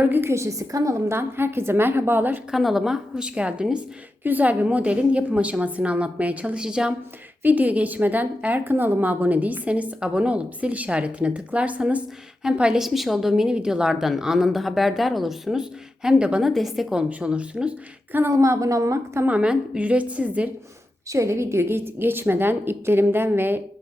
Örgü Köşesi kanalımdan herkese merhabalar. Kanalıma hoş geldiniz. Güzel bir modelin yapım aşamasını anlatmaya çalışacağım. Videoya geçmeden eğer kanalıma abone değilseniz abone olup zil işaretine tıklarsanız hem paylaşmış olduğum yeni videolardan anında haberdar olursunuz hem de bana destek olmuş olursunuz. Kanalıma abone olmak tamamen ücretsizdir. Şöyle video geç- geçmeden iplerimden ve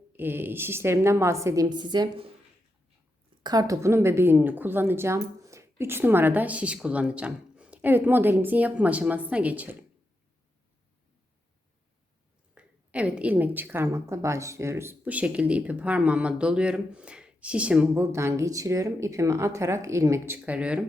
e, şişlerimden bahsedeyim size. Kar topunun bebeğini kullanacağım. 3 numarada şiş kullanacağım. Evet modelimizin yapım aşamasına geçelim. Evet ilmek çıkarmakla başlıyoruz. Bu şekilde ipi parmağıma doluyorum. Şişimi buradan geçiriyorum. İpimi atarak ilmek çıkarıyorum.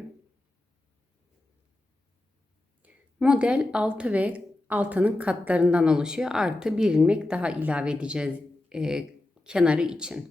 Model 6 ve altının katlarından oluşuyor. Artı bir ilmek daha ilave edeceğiz e, kenarı için.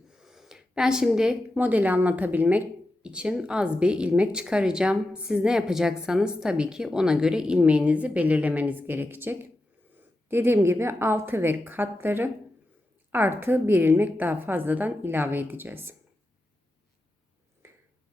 Ben şimdi modeli anlatabilmek için az bir ilmek çıkaracağım. Siz ne yapacaksanız tabii ki ona göre ilmeğinizi belirlemeniz gerekecek. Dediğim gibi altı ve katları artı bir ilmek daha fazladan ilave edeceğiz.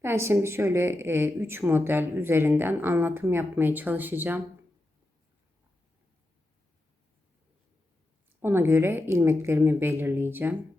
Ben şimdi şöyle 3 model üzerinden anlatım yapmaya çalışacağım. Ona göre ilmeklerimi belirleyeceğim.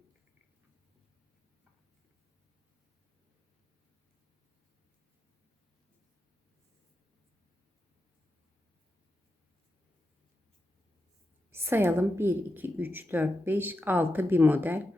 Sayalım. 1 2 3 4 5 6 bir model.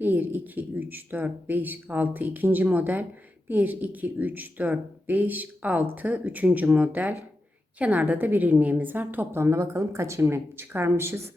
1 2 3 4 5 6 ikinci model. 1 2 3 4 5 6 üçüncü model. Kenarda da bir ilmeğimiz var. Toplamda bakalım kaç ilmek çıkarmışız?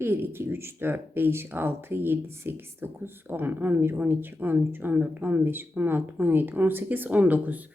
1 2 3 4 5 6 7 8 9 10 11 12 13 14 15 16 17 18 19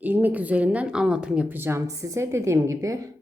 ilmek üzerinden anlatım yapacağım size. Dediğim gibi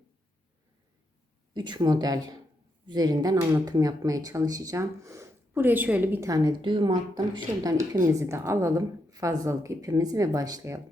3 model üzerinden anlatım yapmaya çalışacağım. Buraya şöyle bir tane düğüm attım. Şuradan ipimizi de alalım. Fazlalık ipimizi ve başlayalım.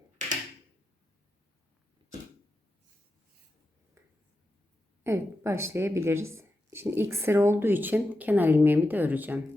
Evet başlayabiliriz. Şimdi ilk sıra olduğu için kenar ilmeğimi de öreceğim.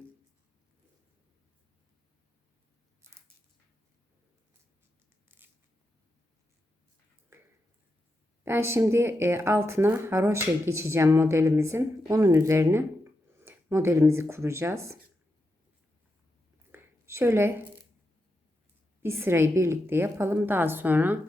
Ben şimdi e, altına haroşa geçeceğim modelimizin. Onun üzerine modelimizi kuracağız. Şöyle bir sırayı birlikte yapalım. Daha sonra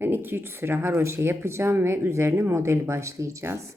ben 2-3 sıra haroşa yapacağım ve üzerine modeli başlayacağız.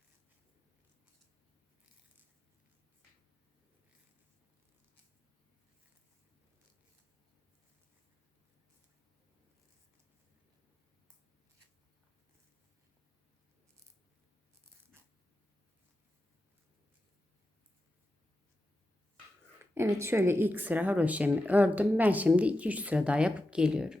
Evet şöyle ilk sıra haroşemi ördüm. Ben şimdi 2-3 sıra daha yapıp geliyorum.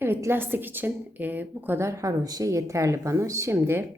Evet lastik için e, bu kadar haroşa yeterli bana. Şimdi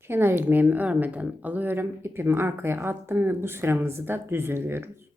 kenar ilmeğimi örmeden alıyorum. İpimi arkaya attım ve bu sıramızı da düz örüyoruz.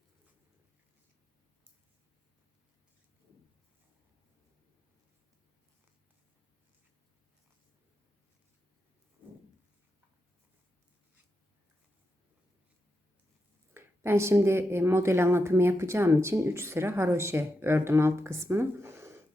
Ben şimdi e, model anlatımı yapacağım için 3 sıra haroşe ördüm alt kısmını.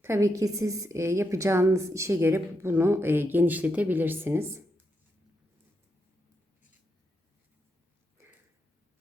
Tabii ki siz e, yapacağınız işe göre bunu e, genişletebilirsiniz.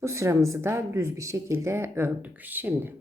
Bu sıramızı da düz bir şekilde ördük. Şimdi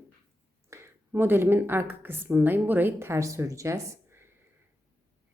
modelimin arka kısmındayım. Burayı ters öreceğiz.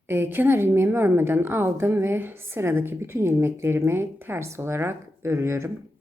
Kenar ilmeğimi örmeden aldım ve sıradaki bütün ilmeklerimi ters olarak örüyorum.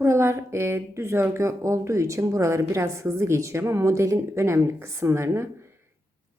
Buralar e, düz örgü olduğu için buraları biraz hızlı geçiyorum ama modelin önemli kısımlarını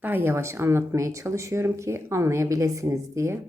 daha yavaş anlatmaya çalışıyorum ki anlayabilirsiniz diye.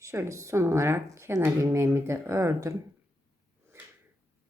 Şöyle son olarak kenar ilmeğimi de ördüm.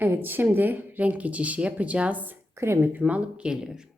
Evet şimdi renk geçişi yapacağız. Krem ipimi alıp geliyorum.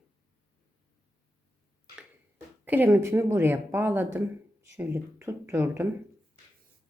Krem ipimi buraya bağladım. Şöyle tutturdum.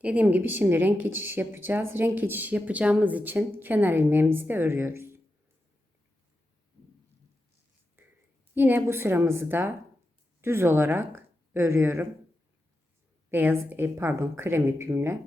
Dediğim gibi şimdi renk geçişi yapacağız. Renk geçişi yapacağımız için kenar ilmeğimizi de örüyoruz. Yine bu sıramızı da düz olarak örüyorum. Beyaz e, pardon krem ipimle.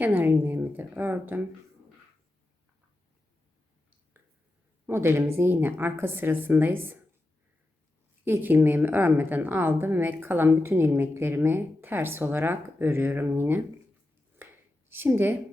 Kenar ilmeğimi de ördüm. Modelimizin yine arka sırasındayız. İlk ilmeğimi örmeden aldım ve kalan bütün ilmeklerimi ters olarak örüyorum yine. Şimdi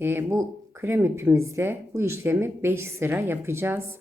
e, bu krem ipimizle bu işlemi 5 sıra yapacağız.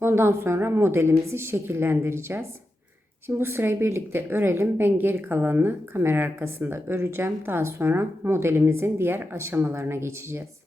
Ondan sonra modelimizi şekillendireceğiz. Şimdi bu sırayı birlikte örelim. Ben geri kalanını kamera arkasında öreceğim. Daha sonra modelimizin diğer aşamalarına geçeceğiz.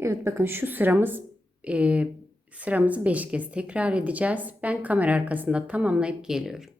Evet bakın şu sıramız e, sıramızı 5 kez tekrar edeceğiz. Ben kamera arkasında tamamlayıp geliyorum.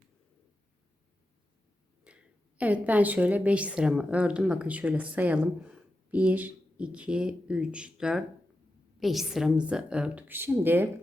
Evet ben şöyle 5 sıramı ördüm. Bakın şöyle sayalım. 1, 2, 3, 4, 5 sıramızı ördük. Şimdi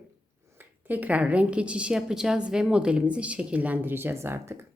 tekrar renk geçişi yapacağız ve modelimizi şekillendireceğiz artık.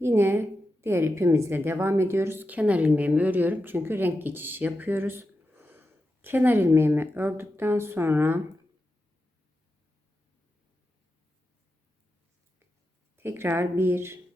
Yine diğer ipimizle devam ediyoruz. Kenar ilmeğimi örüyorum çünkü renk geçişi yapıyoruz. Kenar ilmeğimi ördükten sonra tekrar 1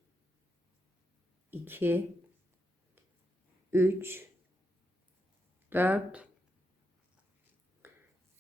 2 3 4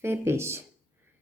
ve 5.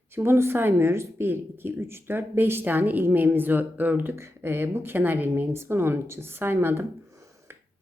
Şimdi bunu saymıyoruz. 1, 2, 3, 4, 5 tane ilmeğimizi ördük. Ee, bu kenar ilmeğimiz. Bunu onun için saymadım.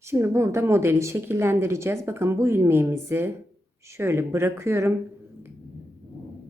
Şimdi burada modeli şekillendireceğiz. Bakın bu ilmeğimizi şöyle bırakıyorum.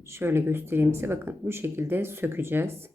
Şöyle göstereyim size. Bakın bu şekilde sökeceğiz.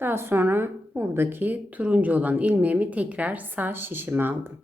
Daha sonra buradaki turuncu olan ilmeğimi tekrar sağ şişime aldım.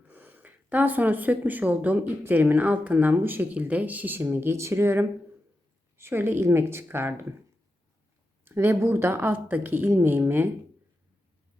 Daha sonra sökmüş olduğum iplerimin altından bu şekilde şişimi geçiriyorum. Şöyle ilmek çıkardım. Ve burada alttaki ilmeğimi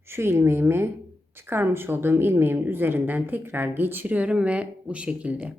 şu ilmeğimi çıkarmış olduğum ilmeğimin üzerinden tekrar geçiriyorum ve bu şekilde.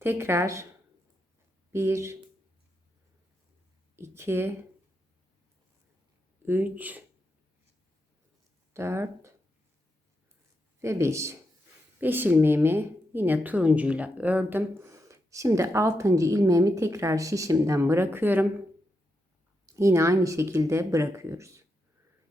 Tekrar 1 2 3 4 ve 5. 5 ilmeğimi yine turuncuyla ördüm. Şimdi 6. ilmeğimi tekrar şişimden bırakıyorum. Yine aynı şekilde bırakıyoruz.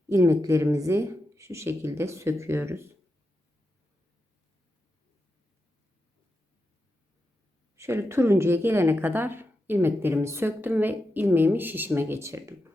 İlmeklerimizi şu şekilde söküyoruz. Şöyle turuncuya gelene kadar ilmeklerimi söktüm ve ilmeğimi şişime geçirdim.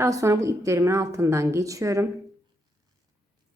Daha sonra bu iplerimin altından geçiyorum.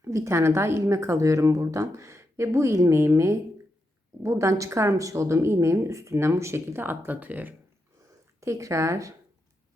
Bir tane daha ilmek alıyorum buradan. Ve bu ilmeğimi buradan çıkarmış olduğum ilmeğimin üstünden bu şekilde atlatıyorum. Tekrar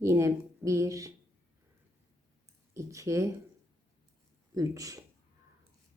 yine 1 2 3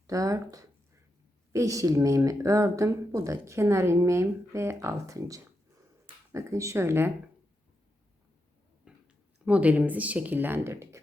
4 5 ilmeğimi ördüm. Bu da kenar ilmeğim ve 6. Bakın şöyle modelimizi şekillendirdik.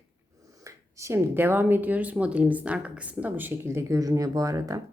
Şimdi devam ediyoruz. Modelimizin arka kısmında bu şekilde görünüyor bu arada.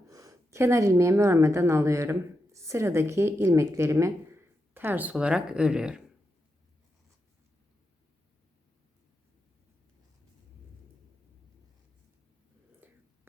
Kenar ilmeğimi örmeden alıyorum. Sıradaki ilmeklerimi ters olarak örüyorum.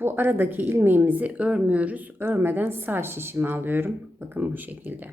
Bu aradaki ilmeğimizi örmüyoruz. Örmeden sağ şişimi alıyorum. Bakın bu şekilde.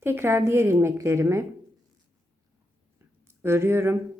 Tekrar diğer ilmeklerimi örüyorum.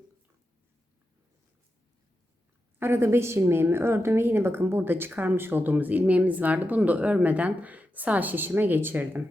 Arada 5 ilmeğimi ördüm ve yine bakın burada çıkarmış olduğumuz ilmeğimiz vardı. Bunu da örmeden sağ şişime geçirdim.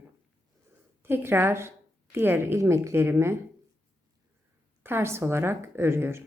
Tekrar diğer ilmeklerimi ters olarak örüyorum.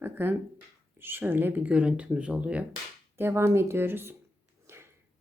Bakın şöyle bir görüntümüz oluyor. Devam ediyoruz.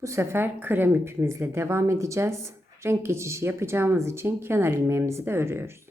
Bu sefer krem ipimizle devam edeceğiz. renk geçişi yapacağımız için kenar ilmeğimizi de örüyoruz.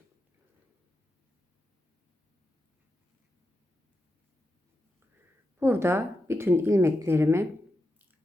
Burada bütün ilmeklerimi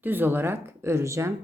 düz olarak öreceğim.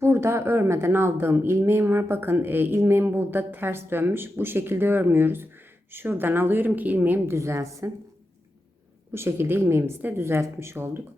Burada örmeden aldığım ilmeğim var. Bakın e, ilmeğim burada ters dönmüş. Bu şekilde örmüyoruz. Şuradan alıyorum ki ilmeğim düzelsin. Bu şekilde ilmeğimizi de düzeltmiş olduk.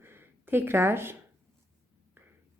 Tekrar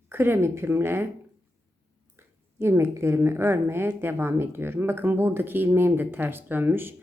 krem ipimle ilmeklerimi örmeye devam ediyorum. Bakın buradaki ilmeğim de ters dönmüş.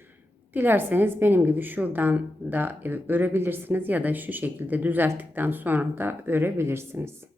Dilerseniz benim gibi şuradan da örebilirsiniz ya da şu şekilde düzelttikten sonra da örebilirsiniz.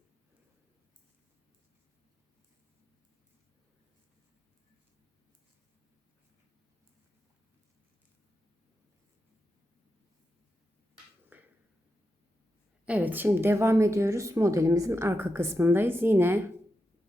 Evet şimdi devam ediyoruz. Modelimizin arka kısmındayız. Yine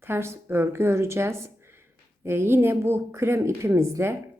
ters örgü öreceğiz. Ee, yine bu krem ipimizle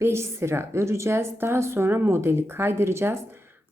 5 sıra öreceğiz. Daha sonra modeli kaydıracağız.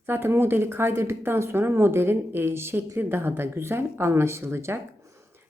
Zaten modeli kaydırdıktan sonra modelin e, şekli daha da güzel anlaşılacak.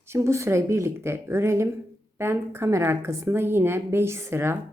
Şimdi bu sırayı birlikte örelim. Ben kamera arkasında yine 5 sıra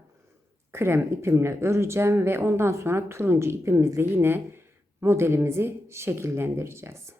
krem ipimle öreceğim ve ondan sonra turuncu ipimizle yine modelimizi şekillendireceğiz.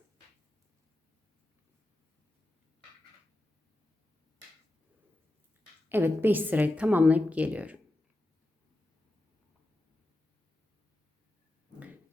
Evet 5 sırayı tamamlayıp geliyorum.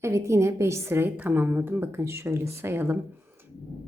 Evet yine 5 sırayı tamamladım. Bakın şöyle sayalım.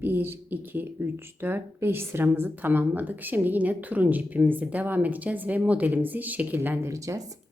1, 2, 3, 4, 5 sıramızı tamamladık. Şimdi yine turuncu ipimizle devam edeceğiz ve modelimizi şekillendireceğiz.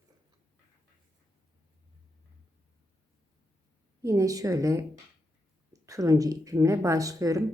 Yine şöyle turuncu ipimle başlıyorum.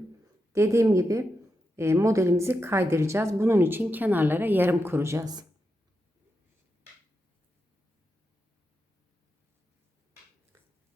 Dediğim gibi e, modelimizi kaydıracağız. Bunun için kenarlara yarım kuracağız.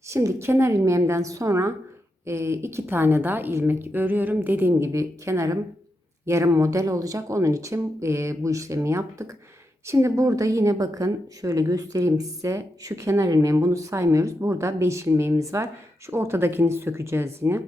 Şimdi kenar ilmeğimden sonra e, iki tane daha ilmek örüyorum. Dediğim gibi kenarım yarım model olacak. Onun için e, bu işlemi yaptık. Şimdi burada yine bakın şöyle göstereyim size. Şu kenar ilmeğim bunu saymıyoruz. Burada 5 ilmeğimiz var. Şu ortadakini sökeceğiz yine.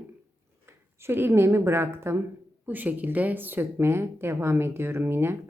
Şöyle ilmeğimi bıraktım. Bu şekilde sökmeye devam ediyorum yine.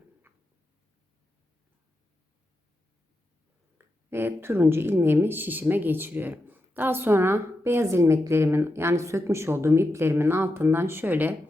Ve turuncu ilmeğimi şişime geçiriyorum. Daha sonra beyaz ilmeklerimin yani sökmüş olduğum iplerimin altından şöyle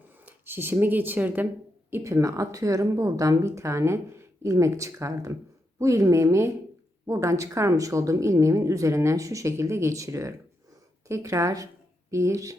şişimi geçirdim. İpimi atıyorum. Buradan bir tane ilmek çıkardım. Bu ilmeğimi buradan çıkarmış olduğum ilmeğimin üzerinden şu şekilde geçiriyorum. Tekrar 1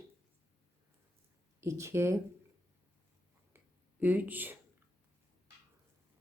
2 3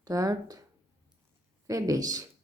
4 ve 5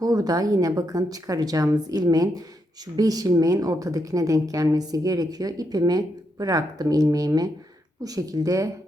Burada yine bakın çıkaracağımız ilmeğin şu 5 ilmeğin ortadakine denk gelmesi gerekiyor. İpimi bıraktım ilmeğimi. Bu şekilde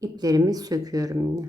iplerimi söküyorum yine.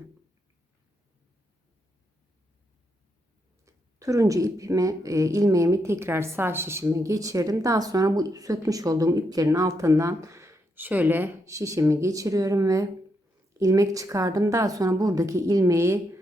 Turuncu ipimi, e, ilmeğimi tekrar sağ şişime geçirdim. Daha sonra bu sökmüş olduğum iplerin altından şöyle şişimi geçiriyorum ve ilmek çıkardım. Daha sonra buradaki ilmeği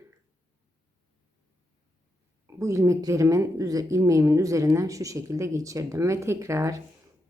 bu ilmeklerimin ilmeğimin üzerinden şu şekilde geçirdim ve tekrar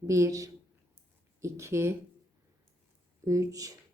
1 2 3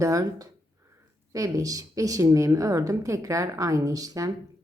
4 ve 5. 5 ilmeğimi ördüm. Tekrar aynı işlem.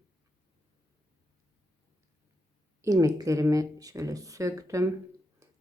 ilmeklerimi şöyle söktüm.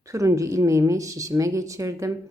Turuncu ilmeğimi şişime geçirdim.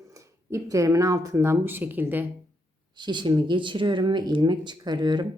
İplerimin altından bu şekilde şişimi geçiriyorum ve ilmek çıkarıyorum.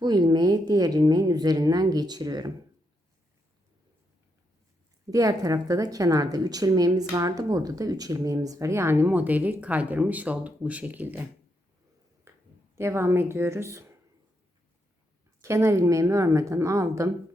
Bu ilmeği diğer ilmeğin üzerinden geçiriyorum. Diğer tarafta da kenarda 3 ilmeğimiz vardı. Burada da 3 ilmeğimiz var. Yani modeli kaydırmış olduk bu şekilde. Devam ediyoruz. Kenar ilmeğimi örmeden aldım.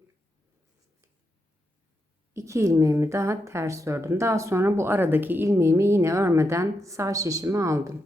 2 ilmeğimi daha ters ördüm. Daha sonra bu aradaki ilmeğimi yine örmeden sağ şişimi aldım.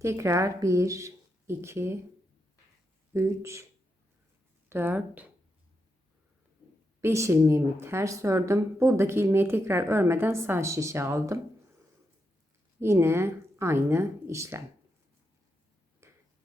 Tekrar 1 2 3 4 5 ilmeğimi ters ördüm. Buradaki ilmeği tekrar örmeden sağ şişe aldım. Yine aynı işlem.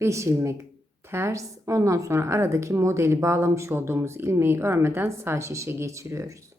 5 ilmek ters. Ondan sonra aradaki modeli bağlamış olduğumuz ilmeği örmeden sağ şişe geçiriyoruz.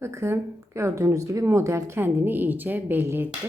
Bakın gördüğünüz gibi model kendini iyice belli etti.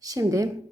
Şimdi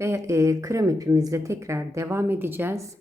ve e, krem ipimizle tekrar devam edeceğiz.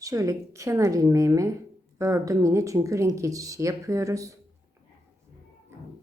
Şöyle kenar ilmeğimi ördüm yine çünkü renk geçişi yapıyoruz.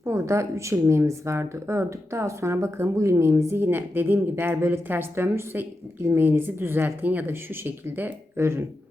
Burada 3 ilmeğimiz vardı. Ördük. Daha sonra bakın bu ilmeğimizi yine dediğim gibi eğer böyle ters dönmüşse ilmeğinizi düzeltin ya da şu şekilde örün.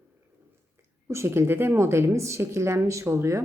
Bu şekilde de modelimiz şekillenmiş oluyor.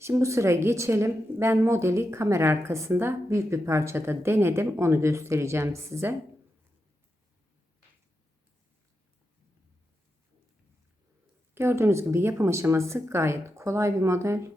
Şimdi bu sıraya geçelim. Ben modeli kamera arkasında büyük bir parçada denedim. Onu göstereceğim size. Gördüğünüz gibi yapım aşaması gayet kolay bir model.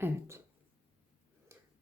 Evet.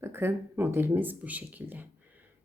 Bakın modelimiz bu şekilde.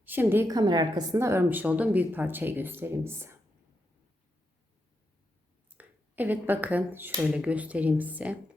Şimdi kamera arkasında örmüş olduğum büyük parçayı göstereyim size. Evet bakın şöyle göstereyim size.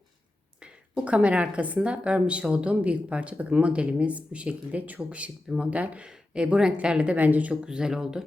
Bu kamera arkasında örmüş olduğum büyük parça. Bakın modelimiz bu şekilde çok şık bir model. E, bu renklerle de bence çok güzel oldu.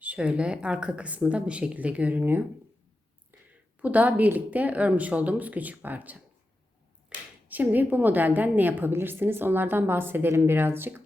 Şöyle arka kısmı da bu şekilde görünüyor. Bu da birlikte örmüş olduğumuz küçük parça. Şimdi bu modelden ne yapabilirsiniz? Onlardan bahsedelim birazcık.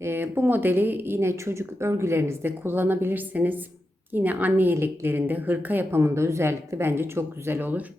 E, bu modeli yine çocuk örgülerinizde kullanabilirsiniz. Yine anne yeleklerinde, hırka yapımında özellikle bence çok güzel olur.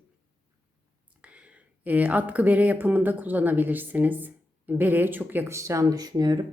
E, atkı bere yapımında kullanabilirsiniz. Bereye çok yakışacağını düşünüyorum.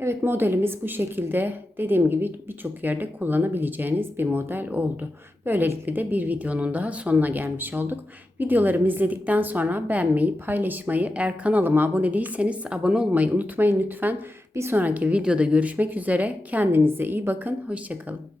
Evet modelimiz bu şekilde dediğim gibi birçok yerde kullanabileceğiniz bir model oldu. Böylelikle de bir videonun daha sonuna gelmiş olduk. Videolarımı izledikten sonra beğenmeyi, paylaşmayı, eğer kanalıma abone değilseniz abone olmayı unutmayın lütfen. Bir sonraki videoda görüşmek üzere. Kendinize iyi bakın. Hoşçakalın.